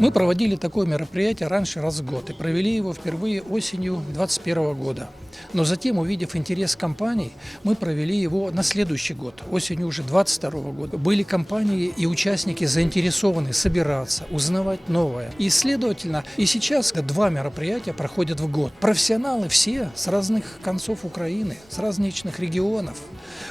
Мы проводили такое мероприятие раньше раз в год и провели его впервые осенью 2021 года. Но затем, увидев интерес компаний, мы провели его на следующий год, осенью уже 2022 года. Были компании и участники заинтересованы собираться, узнавать новое. И, следовательно, и сейчас два мероприятия проходят в год. Профессионалы все с разных концов Украины, с различных регионов,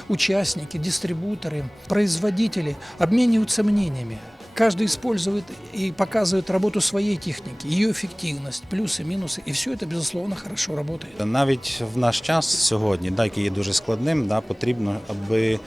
участники, дистрибуторы, производители обмениваются мнениями. Каждый использует и показывает работу своей техники, ее эффективность, плюсы, минусы. И все это, безусловно, хорошо работает. Навіть в наш час сьогодні, да, який є дуже складним, да, потрібно, аби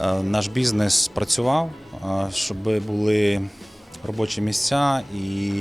е, наш бізнес працював, е, щоб були робочі місця і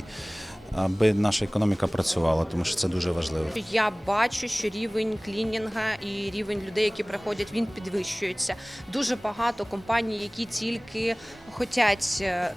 аби наша економіка працювала, тому що це дуже важливо. Я бачу, що рівень клінінга і рівень людей, які приходять, він підвищується. Дуже багато компаній, які тільки хочуть е,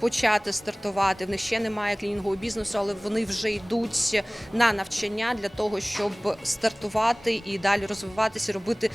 почати стартувати. В них ще немає клінінгового бізнесу, але вони вже йдуть на навчання для того, щоб стартувати і далі розвиватися, робити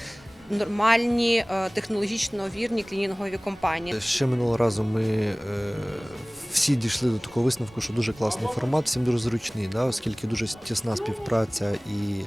нормальні е, технологічно вірні клінінгові компанії. Ще минулого разу ми е, всі дійшли до такого висновку, що дуже класний формат, всім дуже зручний, да, оскільки дуже тісна співпраця і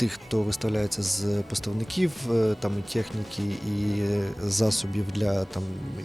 тих, хто виставляється з поставників е, там і техніки, і засобів для там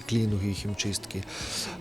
клінінгу і хімчистки.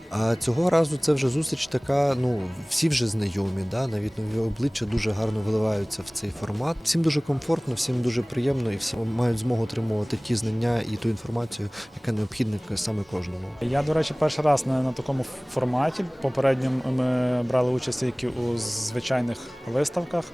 А цього разу це вже зустріч така, ну всі вже знайомі, да, навіть нові обличчя дуже гарно виливаються в цей формат. Всім дуже комфортно, всім дуже приємно, і всі мають змогу отримувати ті знання і ту інформацію, яка необхідна саме кожному. Я, до речі, перший раз на, на такому форматі. Попередньо ми брали участь тільки у звичайних виставках.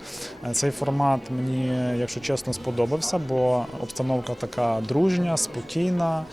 Е, Цей формат мені, якщо чесно, сподобався, бо обстановка така дружня, спокійна.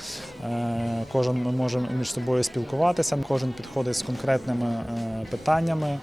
Кожен ми можемо між собою спілкуватися, кожен підходить з конкретними е, питаннями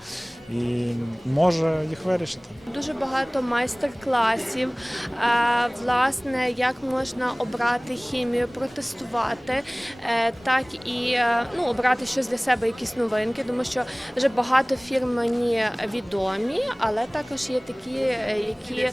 і може їх вирішити. Дуже багато майстер-класів. е, Власне, як можна обрати хімію, протестувати, е, так і е, ну, обрати щось для себе, якісь новинки, тому що вже багато фірм мені відомі, але також є такі, які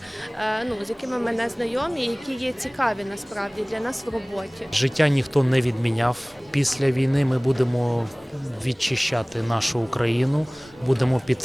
ну, з якими ми не знайомі, які є цікаві насправді для нас в роботі. Життя ніхто не відміняв. Після війни ми будемо відчищати нашу Україну, будемо підтримувати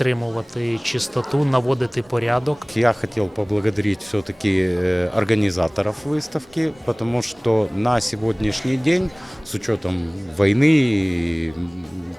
чистоту, наводити порядок. Я хотел поблагодарить все-таки э, организаторов выставки, потому что на сегодняшний день, с учетом войны,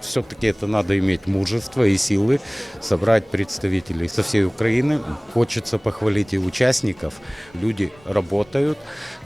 все-таки это надо иметь мужество и силы собрать представителей со всей Украины. Хочется похвалить и участников. Люди работают,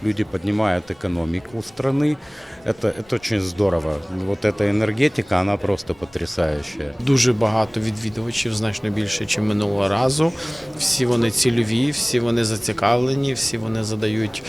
люди поднимают экономику страны. Это, это очень здорово. Вот эта энергетика, она просто потрясающая. Дуже багато відвідувачів, значно більше, ніж минулого разу. Всі вони цільові, всі вони зацікавлені, всі вони задають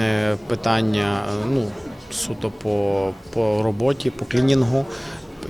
е, питання е, ну, суто по, по роботі, по клінінгу.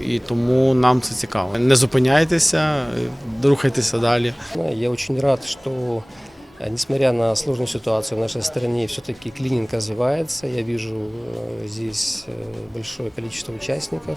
І тому нам це цікаво. Не зупиняйтеся, е, рухайтеся далі. Я очень рад, что э, несмотря на сложную ситуацию в нашей стране, все-таки клининг развивается. Я вижу э, здесь э, большое количество участников,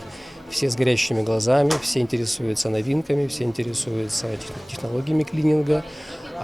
все с горящими глазами, все интересуются новинками, все интересуются тех- технологиями клининга.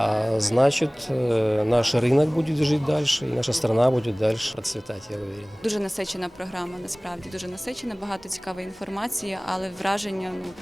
А значит, э, наш рынок будет жить дальше, и наша страна будет дальше процветать, я уверен. Дуже насичена програма, насправді дуже насичена, багато цікавої інформації, але враження ну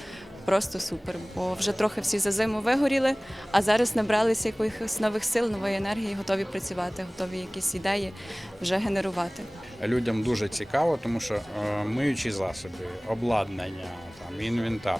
просто супер. Бо вже трохи всі за зиму вигоріли, а зараз набралися якихось нових сил, нової енергії, готові працювати, готові якісь ідеї вже генерувати. людям дуже цікаво, тому що е, миючі засоби, обладнання, там інвентар.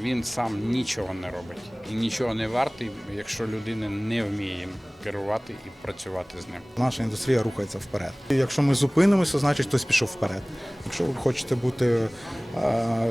Він сам нічого не робить і нічого не вартий, якщо людина не вміє керувати і працювати з ним. Наша індустрія рухається вперед. І Якщо ми зупинимося, значить хтось пішов вперед. Якщо ви хочете бути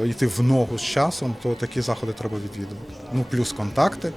йти в ногу з часом, то такі заходи треба відвідувати. Ну плюс контакти,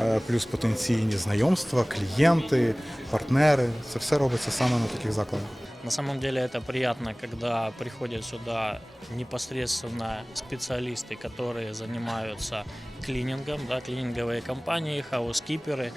е, плюс потенційні знайомства, клієнти, партнери. Це все робиться саме на таких закладах. На самом деле это приятно, когда приходят сюда непосредственно специалисты, которые занимаются клинингом, да, клининговые компании, хаускиперы,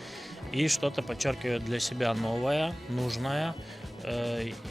и что-то подчеркивают для себя новое, нужное, э,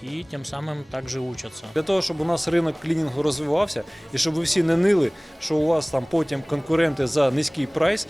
и тем самым также учатся. Для того, щоб у нас ринок клінінгу розвивався, і щоб ви всі не нили, що у вас там потім конкуренти за низький прайс,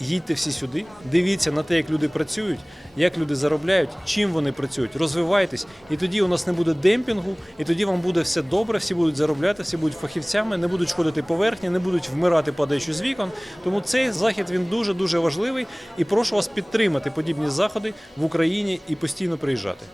їдьте всі сюди, дивіться на те, як люди працюють, як люди заробляють, чим вони працюють, розвивайтесь, і тоді у нас не буде демпінгу, і тоді вам буде все добре, всі будуть заробляти, всі будуть фахівцями, не будуть шкодити поверхні, не будуть вмирати падаючи з вікон. Тому цей захід він дуже дуже важливий і прошу вас підтримати подібні заходи в Україні і постійно приїжджати.